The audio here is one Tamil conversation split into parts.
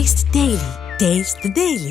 Taste daily taste daily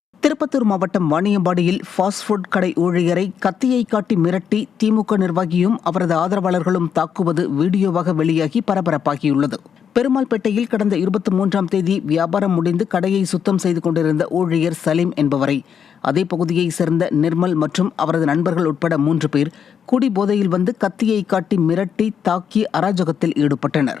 Tirupattur மாவட்டம் வாணியம்பாடியில் ஃபாஸ்ட் ஃபுட் கடை ஊழியரை கத்தியை காட்டி மிரட்டி திமுக நிர்வாகியும் அவரது ஆதரவாளர்களும் தாக்குவது வீடியோவாக வெளியாகி பரபரப்பாகியுள்ளது. பெருமாள்பேட்டையில் கடந்த இருபத்தி மூன்றாம் தேதி வியாபாரம் முடிந்து கடையை சுத்தம் செய்து கொண்டிருந்த ஊழியர் சலீம் என்பவரை அதே பகுதியைச் சேர்ந்த நிர்மல் மற்றும் அவரது நண்பர்கள் உட்பட மூன்று பேர் குடி போதையில் வந்து கத்தியை காட்டி மிரட்டி தாக்கி அராஜகத்தில் ஈடுபட்டனர்.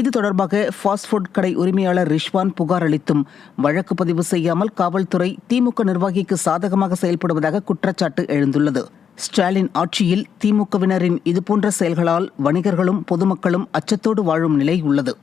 இது தொடர்பாக ஃபாஸ்ட் ஃபுட் கடை உரிமையாளர் ரிஷ்வான் புகார் அளித்தும் வழக்கு பதிவு செய்யாமல் காவல்துறை திமுக நிர்வாகிக்கு சாதகமாக செயல்படுவதாக குற்றச்சாட்டு எழுந்துள்ளது. ஸ்டாலின் ஆட்சியில் திமுகவினரின் இதுபோன்ற செயல்களால் வணிகர்களும் பொதுமக்களும் அச்சத்தோடு வாழும் நிலை உள்ளது.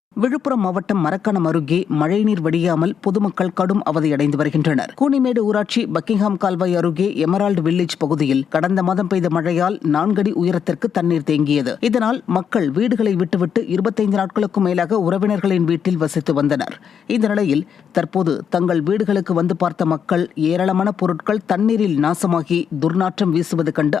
விழுப்புரம் மாவட்டம் மரக்காணம் அருகே மழைநீர் வடியாமல் பொதுமக்கள் கடும் அவதியடைந்து வருகின்றனர். கூனிமேடு ஊராட்சி பக்கிங்ஹாம் கால்வாய் அருகே எமரால்டு வில்லேஜ் பகுதியில் கடந்த மாதம் பெய்த மழையால் நான்கடி உயரத்திற்கு தண்ணீர் தேங்கியது. இதனால் மக்கள் வீடுகளை விட்டுவிட்டு இருபத்தைந்து நாட்களுக்கும் மேலாக உறவினர்களின் வீட்டில் வசித்து வந்தனர். இந்த நிலையில் தற்போது தங்கள் வீடுகளுக்கு வந்து பார்த்த மக்கள் ஏராளமான பொருட்கள் தண்ணீரில் நாசமாகி துர்நாற்றம் வீசுவது கண்டு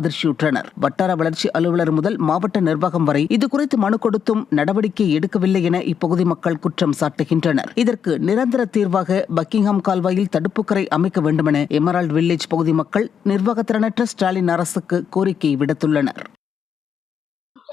அதிர்ச்சியுற்றனர். வட்டார வளர்ச்சி அலுவலர் முதல் மாவட்ட நிர்வாகம் வரை இதுகுறித்து மனு கொடுத்தும் நடவடிக்கை எடுக்கவில்லை என இப்பகுதி மக்கள் குற்றம் சாட்டுகின்றனர். இதற்கு நிரந்தர தீர்வாக பக்கிங்ஹாம் கால்வாயில் தடுப்புக்கரை அமைக்க வேண்டுமென எமரால்ட் வில்லேஜ் பகுதி மக்கள் நிர்வாகத்திறனற்ற ஸ்டாலின் அரசுக்கு கோரிக்கை விடுத்துள்ளனர்.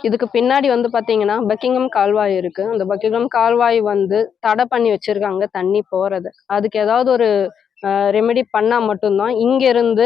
இதுக்கு பின்னாடி வந்து பார்த்தீங்கன்னா பக்கிங்கம் கால்வாய் இருக்கு. அந்த பக்கிங்கம் கால்வாய் வந்து தடை பண்ணி வச்சிருக்காங்க தண்ணி போறது. அதுக்கு ஏதாவது ஒரு ரெமெடி பண்ணால் மட்டும்தான் இங்கேருந்து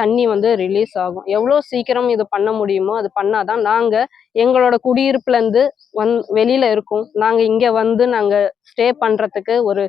தண்ணி வந்து ரிலீஸ் ஆகும். எவ்வளோ சீக்கிரம் இது பண்ண முடியுமோ அது பண்ணாதான் நாங்கள் எங்களோட குடியிருப்புலேருந்து வந் வெளியில் இருக்கோம். நாங்கள் இங்கே வந்து நாங்கள் ஸ்டே பண்ணுறதுக்கு ஒரு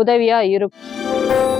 உதவியாக இருக்கும்.